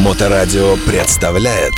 Моторадио представляет.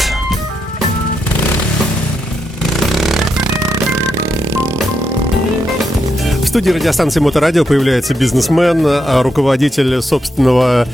В студии радиостанции Моторадио появляется бизнесмен, а руководитель собственного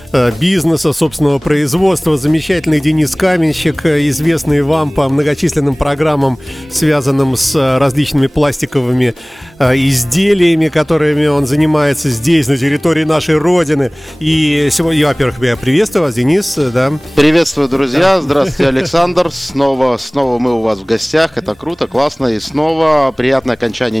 бизнеса, собственного производства. Замечательный Денис Каменщик, э, известный вам по многочисленным программам, связанным с э, различными пластиковыми э, изделиями, которыми он занимается здесь, на территории нашей Родины. И сегодня, я, во-первых, я приветствую вас, Денис, э, да. Приветствую, друзья. Здравствуйте, Александр. Снова, снова мы у вас в гостях. Это круто, классно. И снова приятное окончание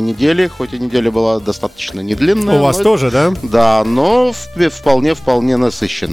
недели. Хоть и неделя была достаточно недлинная. У вас тоже, да? Да, но вполне-вполне насыщенная.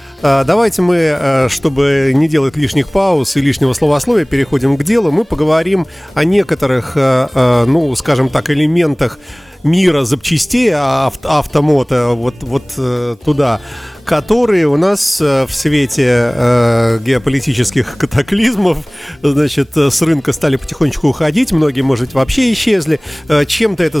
А, Давайте мы, э, чтобы не делать лишних пауз и лишнего словословия, переходим к делу. Мы поговорим о некоторых, э, э, ну, скажем так, элементах мира запчастей а, ав- автомото, вот, вот э, туда, которые у нас э, в свете э, геополитических катаклизмов, значит, э, с рынка стали потихонечку уходить, многие, может вообще исчезли, э, чем-то это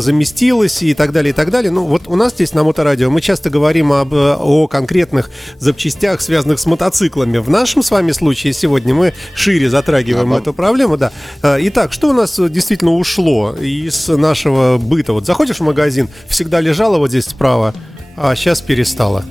заместилось и так далее, и так далее. Ну, вот у нас здесь на Моторадио мы часто говорим об, о конкретных запчастях, связанных с мотоциклами. В нашем с вами случае сегодня мы шире затрагиваем Ага. эту проблему, да. Итак, что у нас действительно ушло из нашего быта? Вот заходишь в магазин, всегда лежало вот здесь справа, а сейчас перестало.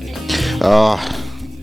А,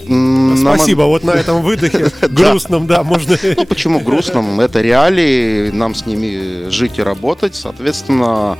м, нам- Спасибо, вот на этом выдохе грустном, да, можно... Ну, почему грустным? Это реалии, нам с ними жить и работать. Соответственно,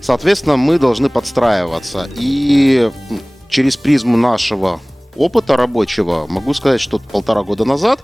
соответственно, мы должны подстраиваться. И через призму нашего опыта рабочего могу сказать, что полтора года назад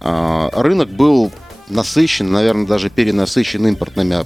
а, рынок был насыщен, наверное, даже перенасыщен импортными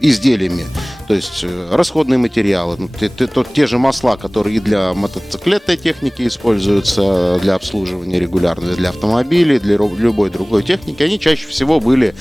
изделиями. То есть э, расходные материалы, ну, те, те- то- те же масла, которые и для мотоциклетной техники используются для обслуживания регулярно, для автомобилей, для любой другой техники, они чаще всего были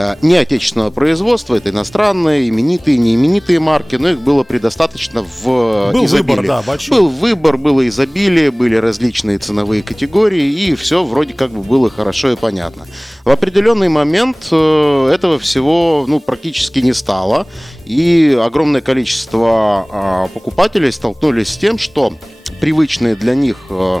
не отечественного производства, это иностранные, именитые, неименитые марки, но их было предостаточно в Был изобилии. выбор, да, большой. Был выбор, было изобилие, были различные ценовые категории, и все вроде как бы было хорошо и понятно. В определенный момент э, этого всего ну, практически не стало, и огромное количество а, покупателей столкнулись с тем, что привычные для них э,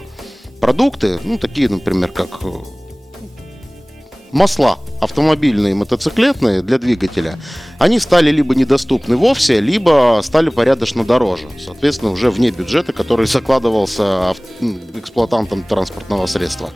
продукты, ну, такие, например, как э, масла автомобильные и мотоциклетные для двигателя, они стали либо недоступны вовсе, либо стали порядочно дороже. Соответственно, уже вне бюджета, который закладывался эксплуатантом транспортного средства.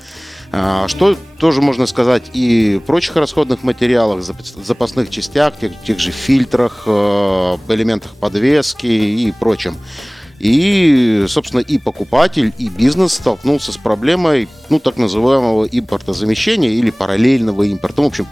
А, Что тоже можно сказать и прочих расходных материалах, запас- запасных частях, тех, тех же фильтрах, э, элементах подвески и прочем. И, собственно, и покупатель, и бизнес столкнулся с проблемой, ну, так называемого импортозамещения или параллельного импорта. Ну, в общем,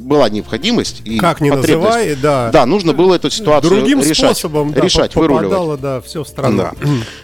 была необходимость и Как потребность. называй, да. Да, нужно было эту ситуацию Другим решать, способом, да, решать, выруливать. попадало, да, все в страну. Да.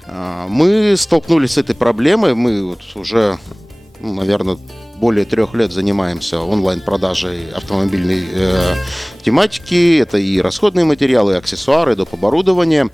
А, Мы столкнулись с этой проблемой. Мы вот уже, ну, наверное, более трех лет занимаемся онлайн-продажей автомобильной э, тематики. Это и расходные материалы, и аксессуары, и доп. оборудование. М,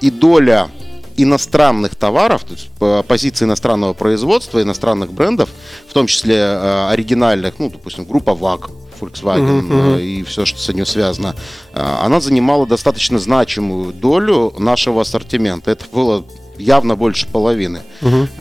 И доля иностранных товаров, то есть по- позиции иностранного производства, иностранных брендов, в том числе э, оригинальных, ну, допустим, группа ВАГ, Volkswagen э, и все, что с этим связано, э, она занимала достаточно значимую долю нашего ассортимента. Это было явно больше половины.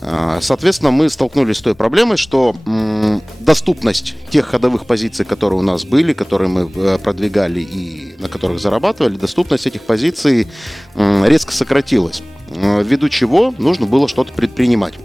Э, Соответственно, мы столкнулись с той проблемой, что доступность тех ходовых позиций, которые у нас были, которые мы э, продвигали и на которых зарабатывали, доступность этих позиций резко сократилась. Э, Ввиду чего нужно было что-то предпринимать.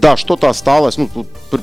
Да, что-то осталось. Ну,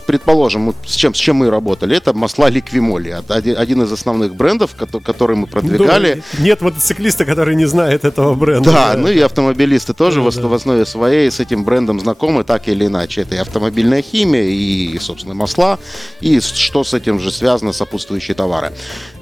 предположим, с чем, с чем мы работали. Это масла Ликвимоли. Один, из основных брендов, кото- который мы продвигали. Ну, Нет мотоциклиста, который не знает этого бренда. Да, ну и автомобилисты тоже в, ос- да. в основе своей с этим брендом знакомы так или иначе. Это и автомобильная химия, и, собственно, масла, и что с этим же связано, сопутствующие товары.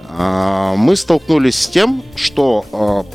А, Мы столкнулись с тем, что а,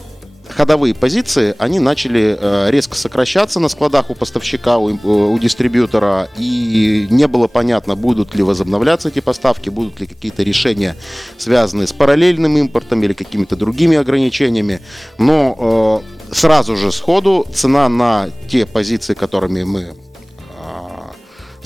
ходовые позиции, они начали э, резко сокращаться на складах у поставщика, у, им- у дистрибьютора, и не было понятно, будут ли возобновляться эти поставки, будут ли какие-то решения, связанные с параллельным импортом или какими-то другими ограничениями. Но э, сразу же сходу цена на те позиции, которыми мы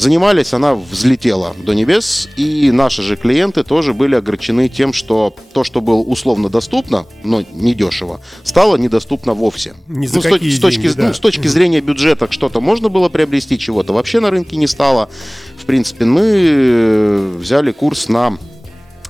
Занимались, она взлетела до небес, и наши же клиенты тоже были огорчены тем, что то, что было условно доступно, но недешево, стало недоступно вовсе. Ни ну, с, какие с точки, деньги, да. ну, с точки зрения бюджета что-то можно было приобрести, чего-то вообще на рынке не стало. В принципе, мы э, взяли курс на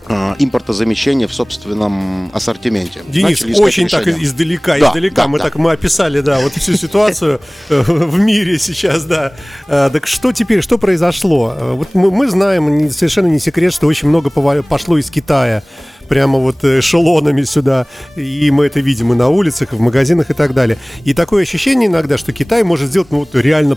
а, импортозамещение в собственном ассортименте. Денис, очень так решения. издалека, Да, издалека. да, мы да. так мы описали, да, вот всю ситуацию э, в мире сейчас, да. Э, Так что теперь, что произошло? Э, Вот мы, мы знаем, совершенно не секрет, что очень много пошло из Китая прямо вот э, эшелонами сюда, и мы это видим и на улицах, и в магазинах и так далее. И такое ощущение иногда, что Китай может сделать ну, вот реально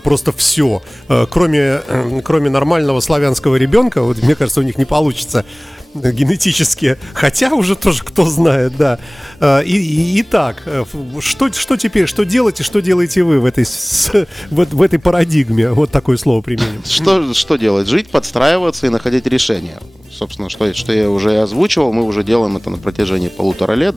просто все, кроме, э, кроме нормального славянского ребенка, вот мне кажется, у них не получится э, генетически, хотя уже тоже кто знает, да. Э, И, и, итак, э, ф- что, что теперь, что делаете, что делаете вы в этой, с- в, в этой парадигме, вот такое слово применим. Что, что делать? Жить, подстраиваться и находить решения. Собственно, что, что я уже и озвучивал, мы уже делаем это на протяжении полутора лет,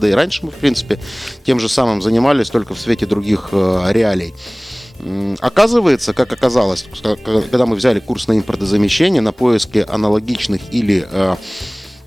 да и раньше мы, в принципе, тем же самым занимались, только в свете других э, реалий. Оказывается, как оказалось, когда мы взяли курс на импортозамещение, на поиске аналогичных или э,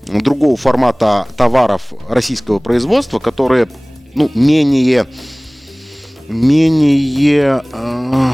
другого формата товаров российского производства, которые ну, менее, менее э,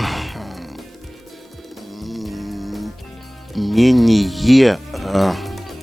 менее э,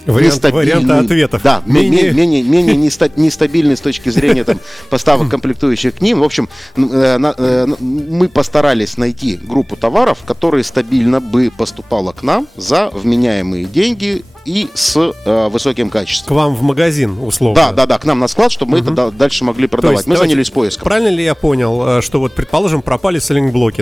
Вариант- варианты ответов. Да, менее, Менее- менее, менее неста- нестабильный с точки зрения там, поставок комплектующих к ним. В общем, э, э, мы постарались найти группу товаров, которые стабильно бы поступала к нам за вменяемые деньги и с э, высоким К качеством. вам в магазин, условно. Да, да, да, к нам на склад, чтобы мы это да- дальше могли продавать. есть, мы давайте, занялись поиском. Правильно ли я понял, э, что вот, предположим, пропали селлинг-блоки,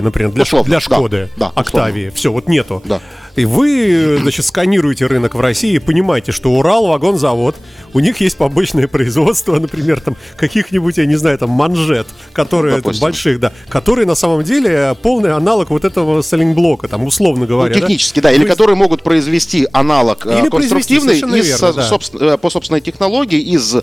например, для, Условно, для да, Шкоды, да, Октавии, все, вот нету. Да. И вы, значит, сканируете рынок в России и понимаете, что Урал вагонзавод, у них есть побочное производство, например, там каких-нибудь, я не знаю, там манжет, которые там, больших, да, которые на самом деле полный аналог вот этого селлинг-блока, там условно Ну, говоря. да? технически, да. Или То есть- которые могут произвести аналог э, Или произвести, конструктивный совершенно из, верно, со- да. собствен- э, по собственной технологии из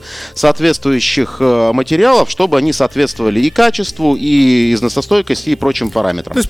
соответствующих э, материалов, чтобы они соответствовали и качеству, и износостойкости, и прочим параметрам. То есть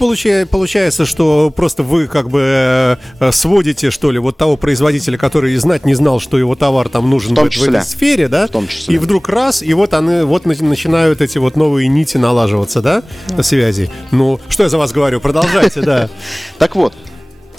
получается, что просто вы как бы э, сводите, что ли, вот того производителя, который и знать не знал, что его товар там нужен В том в, в этой сфере, да? В том числе. И вдруг раз, и вот они вот на- начинают эти вот новые нити налаживаться, да, связи. Ну, что я за вас говорю? Продолжайте, да. Так вот,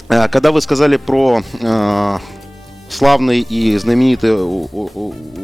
э, когда вы сказали про э, славный и знаменитый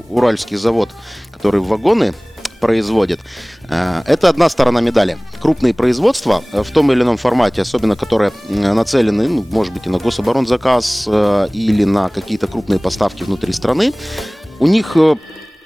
уральский завод, который вагоны производит, э, это одна сторона медали. Крупные производства э, в том или ином формате, особенно которые э, нацелены, ну, может быть, и на гособоронзаказ или на какие-то крупные поставки внутри страны, у них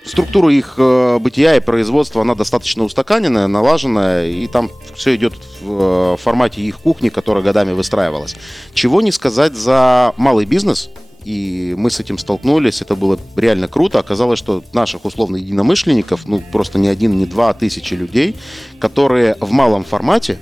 структура их бытия и производства, она достаточно устаканенная, налаженная, и там все идет в формате их кухни, которая годами выстраивалась. Чего не сказать за малый бизнес, и мы с этим столкнулись, это было реально круто. Оказалось, что наших условно единомышленников, ну просто не один, не два, а тысячи людей, которые в малом формате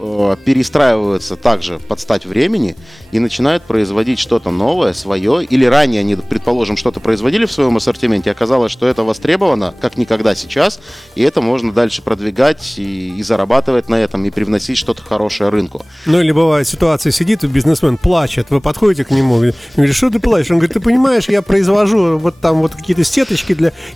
э, перестраиваются также под стать времени и начинают производить что-то новое, свое, или ранее они, предположим, что-то производили в своем ассортименте, оказалось, что это востребовано как никогда сейчас, и это можно дальше продвигать и, и зарабатывать на этом, и привносить что-то хорошее рынку. Ну или бывает ситуация, сидит бизнесмен, плачет, вы подходите к нему, и говорите, что ты плачешь? Он говорит, ты понимаешь, я произвожу вот там вот какие-то сеточки для...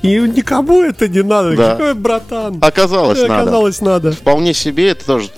И никому это не надо. Да. Братан? Оказалось, Э, надо. Оказалось, надо. Вполне себе, это тоже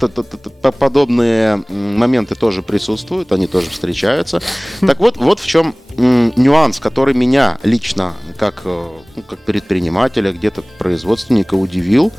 подобные моменты тоже присутствуют, они тоже встречаются. Так вот, вот в чем нюанс, который меня лично, как, э, ну, как предпринимателя, где-то производственника удивил.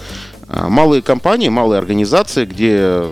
А, Малые компании, малые организации, где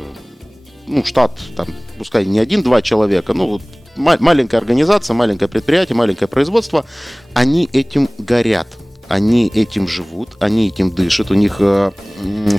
ну, штат, там, пускай не один-два человека, ну, вот ма- маленькая организация, маленькое предприятие, маленькое производство, они этим горят. Они этим живут, они этим дышат. У них э,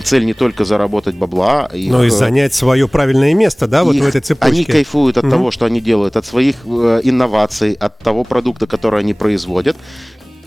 цель не только заработать бабла, их, Но и э, занять свое правильное место, да, вот их- в этой цепочке. Они кайфуют от Мгм. того, что они делают, от своих э, инноваций, от того продукта, который они производят.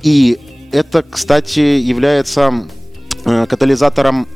И это, кстати, является э, катализатором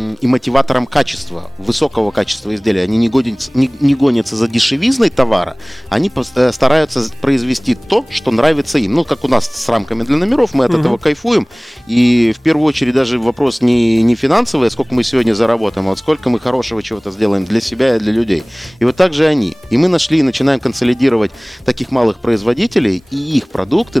и мотиватором качества, высокого качества изделия. Они не гонятся, не, не гонятся за дешевизной товара, они э, стараются произвести то, что нравится им. Ну, как у нас с рамками для номеров, мы от угу. этого кайфуем. И в первую очередь даже вопрос не, не финансовый, а сколько мы сегодня заработаем, а вот сколько мы хорошего чего-то сделаем для себя и для людей. И вот так же они. И мы нашли и начинаем консолидировать таких малых производителей и их продукты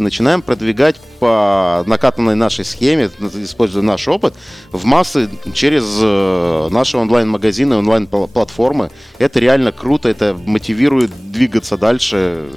начинаем продвигать по накатанной нашей схеме, используя наш опыт, в массы через э, наши онлайн-магазины, онлайн-платформы. Это реально круто, это мотивирует двигаться дальше.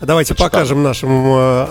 Давайте Почитаем. покажем нашим э,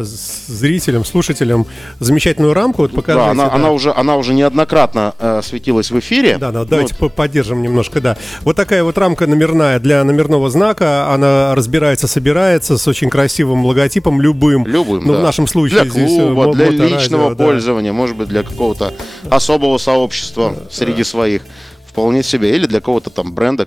э, зрителям, слушателям замечательную рамку. Вот покажите, да, она, да. она уже, она уже неоднократно э, светилась в эфире. Да, да, давайте вот. поддержим немножко, да. Вот такая вот рамка номерная для номерного знака. Она разбирается, собирается с очень красивым логотипом любым. Любым, Ну, да. в нашем случае для здесь клуба, мо- для личного пользования, да. может быть, для какого-то особого сообщества среди своих. Вполне себе. Или для какого-то там бренда,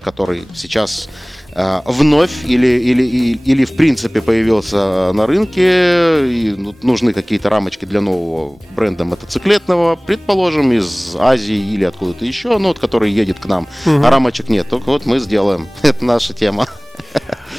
который сейчас э, вновь или, или, или, или в принципе появился на рынке. И ну, нужны какие-то рамочки для нового бренда мотоциклетного, предположим, из Азии или откуда-то еще, ну, вот, который едет к нам. Угу. А рамочек нет. Только вот мы сделаем. Это наша тема.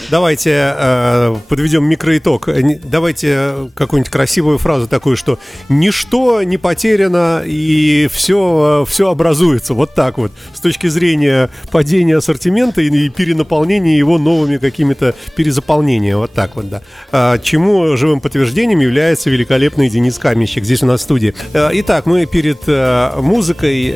Давайте э, подведем микроитог. Давайте какую-нибудь красивую фразу такую, что ничто не потеряно и все, все образуется. Вот так вот. С точки зрения падения ассортимента и перенаполнения его новыми какими-то перезаполнения. Вот так вот, да. А, чему живым подтверждением является великолепный Денис Каменщик здесь у нас в студии. А, итак, мы перед а, музыкой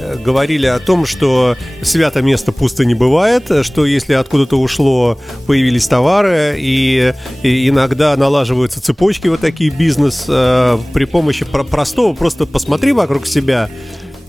говорили о том, что свято место пусто не бывает, что если откуда-то ушло, появились товары, и, и иногда налаживаются цепочки вот такие бизнес э, при помощи про простого. Просто посмотри вокруг себя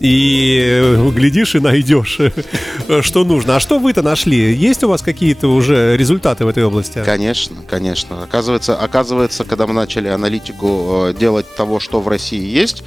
и глядишь и найдешь, что нужно. А что вы-то нашли? Есть у вас какие-то уже результаты в этой области? Конечно, конечно. Оказывается, оказывается, когда мы начали аналитику э, делать того, что в России есть,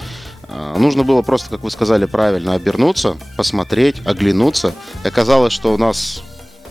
э, Нужно было просто, как вы сказали правильно, обернуться, посмотреть, оглянуться. И оказалось, что у нас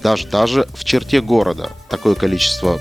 даже, даже в черте города такое количество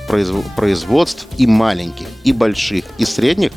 производств и маленьких, и больших, и средних,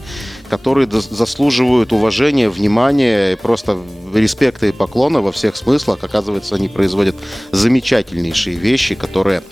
которые заслуживают уважения, внимания, и просто респекта и поклона во всех смыслах. Оказывается, они производят замечательнейшие вещи, которые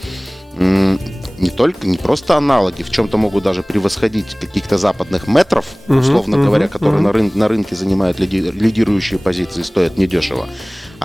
не только, не просто аналоги, в чем-то могут даже превосходить каких-то западных метров, условно uh-huh, говоря, uh-huh, которые uh-huh. На, рын- на рынке занимают лиди- лидирующие позиции, стоят недешево.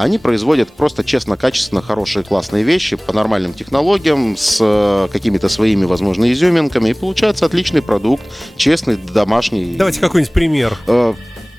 Они производят просто честно, качественно, хорошие, классные вещи по нормальным технологиям, с э, какими-то своими, возможно, изюминками, и получается отличный продукт, честный, домашний. Давайте какой-нибудь пример. Э,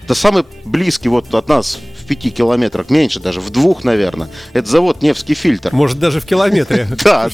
да самый близкий вот от нас в пяти километрах, меньше даже, в двух, наверное. Это завод «Невский фильтр». Может, даже в километре. Да,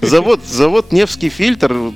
завод, завод «Невский фильтр»,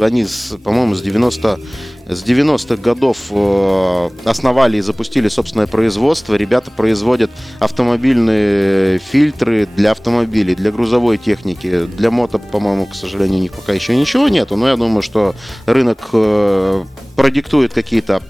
они, по-моему, с 90 с 90-х годов э, основали и запустили собственное производство. Ребята производят автомобильные фильтры для автомобилей, для грузовой техники. Для мото, по-моему, к сожалению, у них пока еще ничего нету. Но я думаю, что рынок э, продиктует какие-то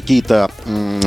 какие-то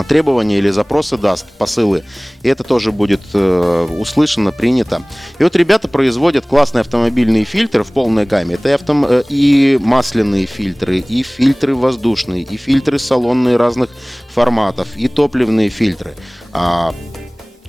требования или запросы даст, посылы, и это тоже будет э, услышано, принято. И вот ребята производят классные автомобильные фильтры в полной гамме. Это и, автом... Э, и масляные фильтры, и фильтры воздушные, и фильтры салонные разных форматов, и топливные фильтры. А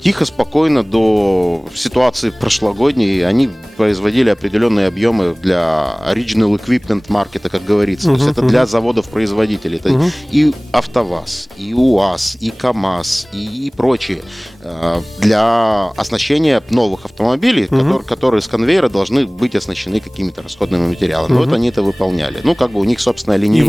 тихо, спокойно до ситуации прошлогодней они производили определенные объемы для original equipment маркета, как говорится. Uh-huh, То есть это uh-huh. для заводов-производителей. Это uh-huh. и АвтоВАЗ, и УАЗ, и КАМАЗ, и, и прочие. Э, для оснащения новых автомобилей, uh-huh. которые, которые с конвейера должны быть оснащены какими-то расходными материалами. Uh-huh. Вот они это выполняли. Ну, как бы у них собственная линейка. И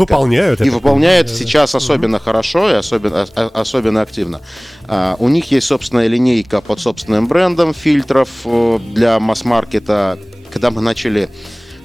выполняют. И выполняют сейчас особенно uh-huh. хорошо и особенно, особенно активно. Uh, у них есть собственная линейка под собственным брендом фильтров э, для масс-маркета когда мы начали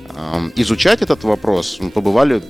э, изучать этот вопрос, мы побывали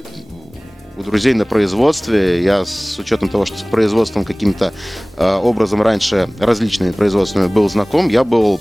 у друзей на производстве. Я с учетом того, что с производством каким-то э, образом раньше различными производствами был знаком, я был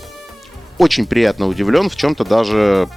очень приятно удивлен, в чем-то даже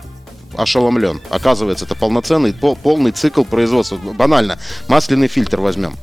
ошеломлен. Оказывается, это полноценный, пол, полный цикл производства. Банально. Масляный фильтр возьмем.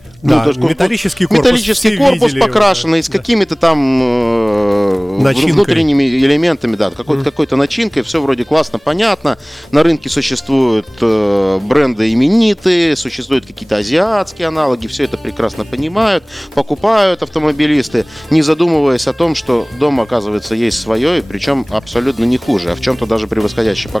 Да, ну, есть, металлический корпус. Металлический корпус покрашенный, да. с какими-то там э, Начинкой. внутренними элементами, да, какой-то, какой-то начинкой, все вроде классно, понятно. На рынке существуют э, бренды именитые, существуют какие-то азиатские аналоги, все это прекрасно понимают, покупают автомобилисты, не задумываясь о том, что дома, оказывается, есть свое, и причем абсолютно не хуже, а в чем-то даже превосходящее по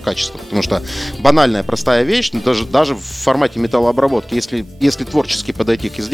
качеству. Потому что банальная, простая вещь, ну, даже, даже в формате металлообработки, если, если творчески подойти к изделию,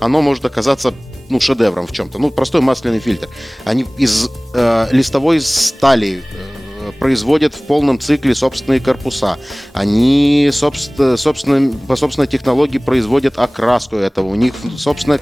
оно может оказаться ну, шедевром в чем-то. Ну, простой масляный фильтр. Они из э, листовой стали э, производят в полном цикле собственные корпуса. Они собственно, собственно, по собственной технологии производят окраску этого. У них собственное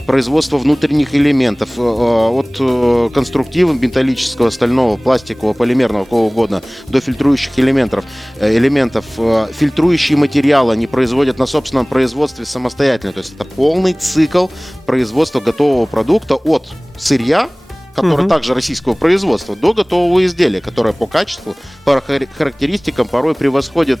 производство внутренних элементов. э, э, От э, конструктива металлического, стального, пластикового, полимерного, какого угодно, до фильтрующих элементов. э, элементов. Э, Фильтрующие материалы они производят на собственном производстве самостоятельно. То есть это полный цикл производства готового продукта от сырья, который также российского производства, до готового изделия, которое по качеству, по хар- характеристикам порой превосходит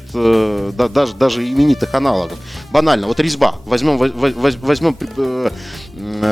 э, да- даже, даже именитых аналогов. Банально, вот резьба. Возьмем, во- во- возьмем э,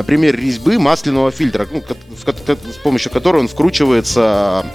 пример резьбы масляного фильтра, ну, с помощью которого он вкручивается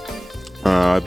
э,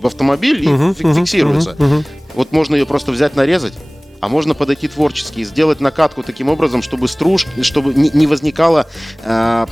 в автомобиль и мгм, фиксируется. мгм, мгм. Вот можно ее просто взять, нарезать, а можно подойти творчески и сделать накатку таким образом, чтобы стружки, чтобы не, не возникало э,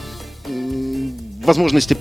возможности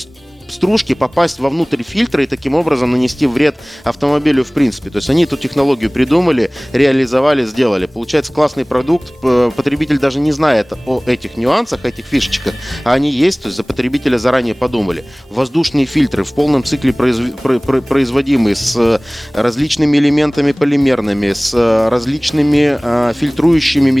стружки попасть вовнутрь фильтра и таким образом нанести вред автомобилю в принципе. То есть они эту технологию придумали, реализовали, сделали. Получается классный продукт, потребитель даже не знает о этих нюансах, этих фишечках, а они есть, то есть за потребителя заранее подумали. Воздушные фильтры в полном цикле произв- про- про- производимые с э, различными элементами полимерными, с э, различными э, фильтрующими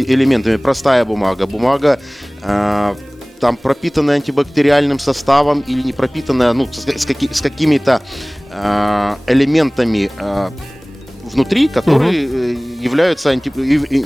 элементами. Простая бумага, бумага там пропитанная антибактериальным составом или не пропитанная, ну, с, с каки- с какими-то э, элементами э, внутри, которые э, являются анти-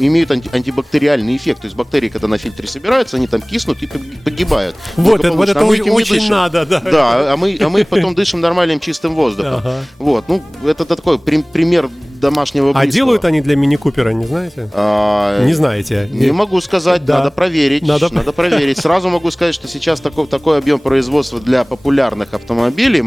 имеют анти- антибактериальный эффект. То есть бактерии, когда на фильтре собираются, они там киснут и пог- погибают. Вот, это, вот это А мы этим не очень дышим. надо, да. Да, а мы, а мы потом дышим нормальным чистым воздухом. Ага. Вот, ну, это такой при- пример домашнего А близкого. делают они для мини-купера, не знаете? А, Не знаете. Не могу сказать, Да. надо проверить. Надо Надо, про- проверить. Сразу могу сказать, что сейчас такой, такой объем производства для популярных автомобилей,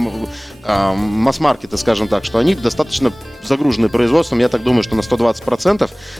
а, масс-маркета, скажем так, что они достаточно загружены производством. Я так думаю, что на 120%.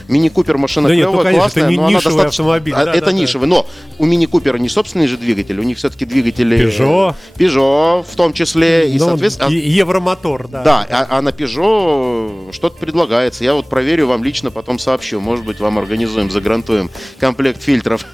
Мини-купер машина Да нет, клевая, ну, конечно, классная, это не но она нишевый достаточно... автомобиль, А, да, это да, да. нишевый, но у мини-купера не собственный же двигатель, у них все-таки двигатели... Peugeot. Peugeot в том числе. И, Ну, соответственно... Евромотор, да. Да, а, а на Peugeot что-то предлагается. Я вот проверю, вам лично потом сообщу. Может быть, вам организуем, загрантуем комплект фильтров.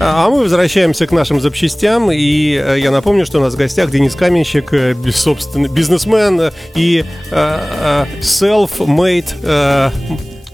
А мы возвращаемся к нашим запчастям, и э, я напомню, что у нас в гостях Денис Каменщик, э, собственно, бизнесмен э, и э,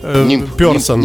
э, нимб,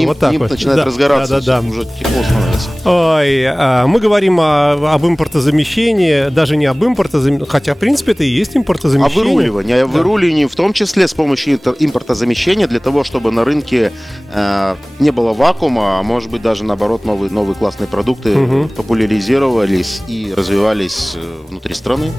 вот так вот. начинает Да, разгораться, Да, да, да. уже тепло становится. Ой, а, мы говорим о- об импортозамещении, даже не об импортозамещении, хотя, в принципе, это и есть импортозамещение. выруливание, а выруливание в том числе с помощью импортозамещения для того, чтобы на рынке э, не было вакуума, а может быть даже наоборот новые, новые классные продукты популяризировались и развивались э, внутри страны.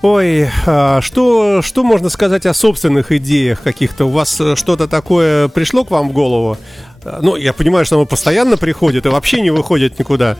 Ой, а, что, что можно сказать о собственных идеях каких-то? У вас э, что-то такое пришло к вам в голову? А, Ну, я понимаю, что оно постоянно приходит и вообще не выходит никуда.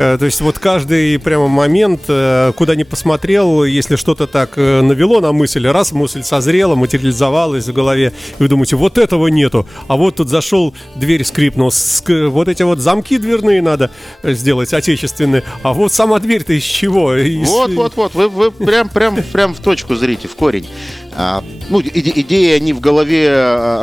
Э, То есть вот каждый прямо момент, э, куда ни посмотрел, если что-то так э, навело на мысль, раз мысль созрела, материализовалась в голове, и вы думаете, вот этого нету, а вот тут зашел, дверь скрипнул, ск- вот эти вот замки дверные надо сделать отечественные, а вот сама дверь-то из чего? Вот, вот, вот, вы, вы прям, прям, прям в точку зрите, в корень. А, ну, иде- идеи, они в голове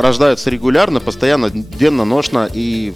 рождаются регулярно, постоянно, денно, ношно, и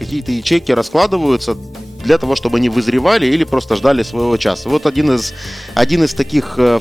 какие-то ячейки раскладываются для того, чтобы они вызревали или просто ждали своего часа. Вот один из, один из таких э,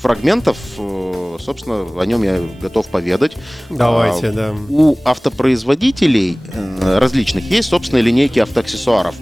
фрагментов, э, собственно, о нем я готов поведать. Давайте, А, да. У автопроизводителей э, различных есть собственные линейки автоаксессуаров.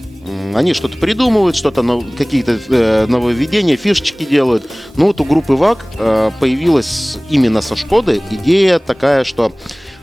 Они что-то придумывают, что-то какие-то э, нововведения, фишечки делают. Ну вот у группы ВАК э, появилась именно со Шкоды идея такая, что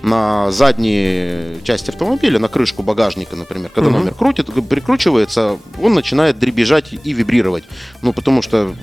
на задней части автомобиля, на крышку багажника, например, когда номер крутит, прикручивается, он начинает дребезжать и вибрировать. Ну, потому что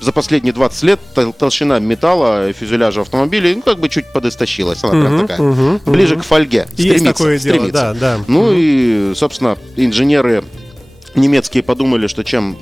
за последние 20 лет тол- толщина металла фюзеляжа автомобиля ну, как бы чуть подыстощилась. Она прям Мгм, такая. мгм, Ближе мгм. к фольге. Есть Стремится, такое дело, стремится. да, да. Ну и, собственно, инженеры немецкие подумали, что чем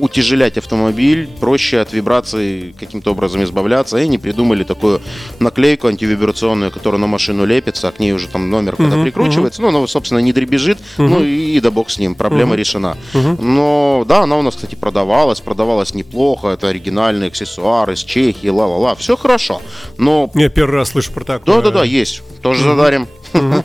утяжелять автомобиль, проще от вибраций каким-то образом избавляться. И они придумали такую наклейку антивибрационную, которая на машину лепится, а к ней уже там номер когда Мгм, прикручивается. Ну, она, собственно, не дребезжит, ну и, и да бог с ним, проблема решена. Но да, она у нас, кстати, продавалась, продавалась неплохо. Это оригинальные аксессуары из Чехии, ла-ла-ла. Все хорошо. Но Я первый раз слышу про такое. да-да-да, есть. Тоже задарим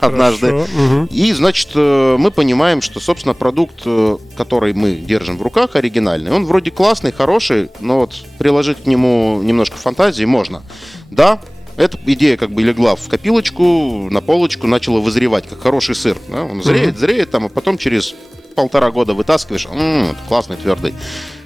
однажды. И, значит, э, мы понимаем, что, собственно, продукт, э, который мы держим в руках, оригинальный, он вроде классный, хороший, но вот приложить к нему немножко фантазии можно. Да, эта идея как бы легла в копилочку, на полочку, начала вызревать, как хороший сыр. да, Он зреет, зреет, там, а потом через полтора года вытаскиваешь, «М, это классный, твердый,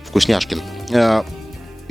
вкусняшкин.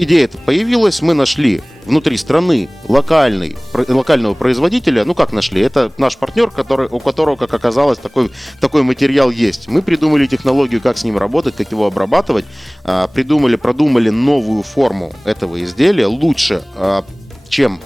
Идея эта появилась, мы нашли внутри страны локальный, локального производителя. Ну как нашли? Это наш партнер, который, у которого, как оказалось, такой, такой материал есть. Мы придумали технологию, как с ним работать, как его обрабатывать. а, придумали, продумали новую форму этого изделия лучше, а, чем,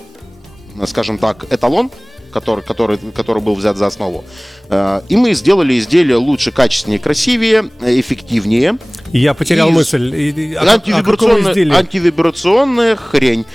скажем так, эталон, который, который, который был взят за основу. А, И мы сделали изделие лучше, качественнее, красивее, э, эффективнее. Я потерял Из- мысль. И- и- а как- а Антивибрационная, антивибрационная хрень.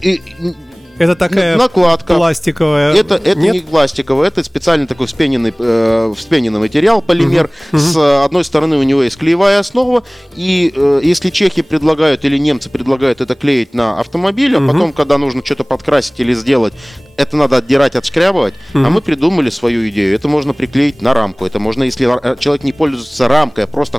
И- и- Это такая накладка. пластиковая. Это, это Нет? не пластиковый, это специальный такой вспененный, э, вспененный материал, полимер. С э, одной стороны у него есть клеевая основа, и э, если чехи предлагают или немцы предлагают это клеить на автомобиль, а потом, когда нужно что-то подкрасить или сделать, это надо отдирать, отшкрябывать, а мы придумали свою идею. Это можно приклеить на рамку. Это можно, если человек не пользуется рамкой, а просто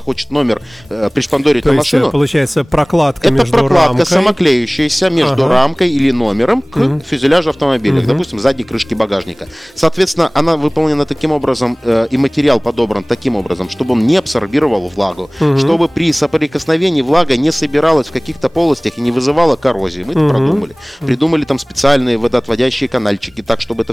хочет номер э, пришпандорить То на есть, э, машину. получается, прокладка Это между прокладка рамкой. самоклеющаяся между Ага. рамкой или номером к фюзеляжу автомобиля, к, допустим, задней крышки багажника. Соответственно, она выполнена таким образом, э, и материал подобран таким образом, чтобы он не абсорбировал влагу, чтобы при соприкосновении влага не собиралась в каких-то полостях и не вызывала коррозии. Мы это продумали. Придумали там специальные водоотводящие канальчики, так, чтобы это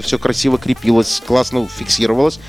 все красиво крепилось, классно фиксировалось.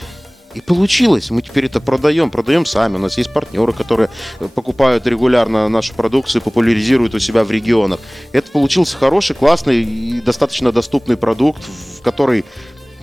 И получилось. Мы теперь это продаем, продаем сами. У нас есть партнеры, которые э, покупают регулярно нашу продукцию, популяризируют у себя в регионах. Это получился хороший, классный и достаточно доступный продукт, в который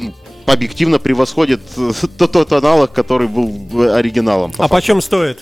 м, объективно превосходит э, тот, тот аналог, который был э, оригиналом. по А почем стоит?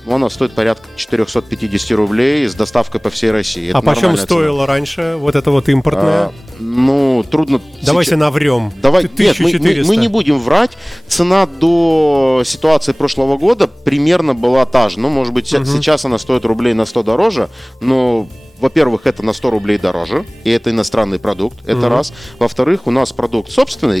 Она стоит порядка 450 рублей с доставкой по всей России. Это а почем цена. стоило раньше вот это вот импортное? А, ну, трудно... Давайте сейчас- наврем. Давай, нет, мы, мы- 1400. мы не будем врать. Цена до ситуации прошлого года примерно была та же. Ну, может быть, се- сейчас она стоит рублей на 100 дороже, но во-первых, это на 100 рублей дороже, и это иностранный продукт, это раз. Во-вторых, у нас продукт собственный,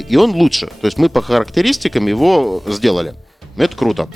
и он лучше. То есть мы по характеристикам его сделали. Это круто.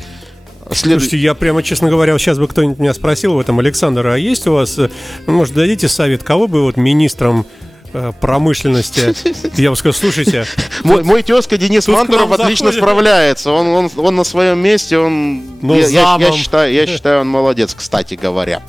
След- Слушайте, я прямо, честно говоря, сейчас бы кто-нибудь меня спросил в этом, Александр, а есть у вас, э, ну, может, дадите совет, кого бы вот министром э, промышленности? Я бы сказал, слушайте, Мой, мой тезка Денис Мантуров отлично заходит. справляется. Он, он, он на своем месте, он. Ну, я, я- я считаю, я считаю, он молодец, кстати говоря.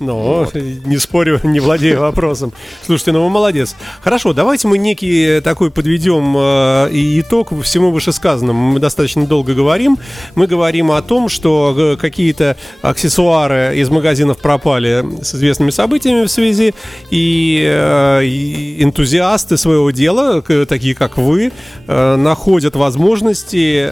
Ну, не спорю, не владею вопросом. Слушайте, ну вы молодец. Хорошо, давайте мы некий такой подведем э, и итог всему вышесказанному. Мы достаточно долго говорим. Мы говорим о том, что э, какие-то аксессуары из магазинов пропали с известными событиями в связи, и, э, и энтузиасты своего дела, такие как вы, э, находят возможности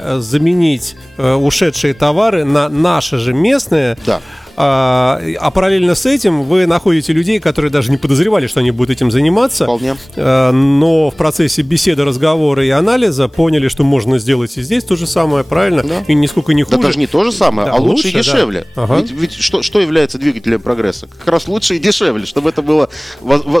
э, заменить э, ушедшие товары на наши же местные. Да. А, а параллельно с этим вы находите людей, которые даже не подозревали, что они будут этим заниматься. Вполне. Э, Но в процессе беседы, разговора и анализа поняли, что можно сделать и здесь то же самое, правильно? Да. И нисколько не хуже. Да даже не то же самое, Да, а лучше, и лучше, да. дешевле. Ага. Ведь, ведь что, что является двигателем прогресса? Как раз лучше и дешевле, чтобы это было воз- во-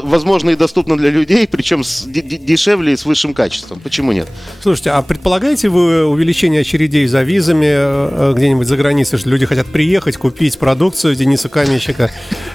возможно и доступно для людей, причем с де- де- дешевле и с высшим качеством. Почему нет? Слушайте, а предполагаете вы увеличение очередей за визами э, э, где-нибудь за границей, что люди хотят приехать, купить продукцию Дениса Каменщика,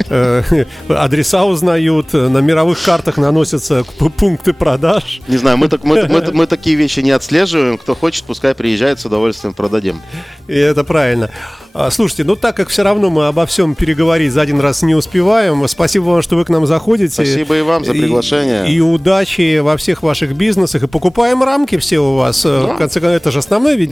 э, адреса узнают, на мировых картах наносятся пункты продаж? Не знаю, мы, так, мы, мы- мы такие вещи не отслеживаем. Кто хочет, пускай приезжает, с удовольствием продадим. И это правильно. А, Слушайте, ну так как все равно мы обо всем переговорить за один раз не успеваем, спасибо вам, что вы к нам заходите. Спасибо и вам за приглашение. И, и удачи во всех ваших бизнесах. И покупаем рамки все у вас. Э, В конце концов, это же основной вид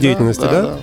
деятельности, да? да, да.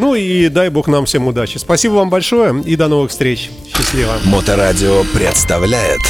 Ну и дай бог нам всем удачи. Спасибо вам большое и до новых встреч. Счастливо. Моторадио представляет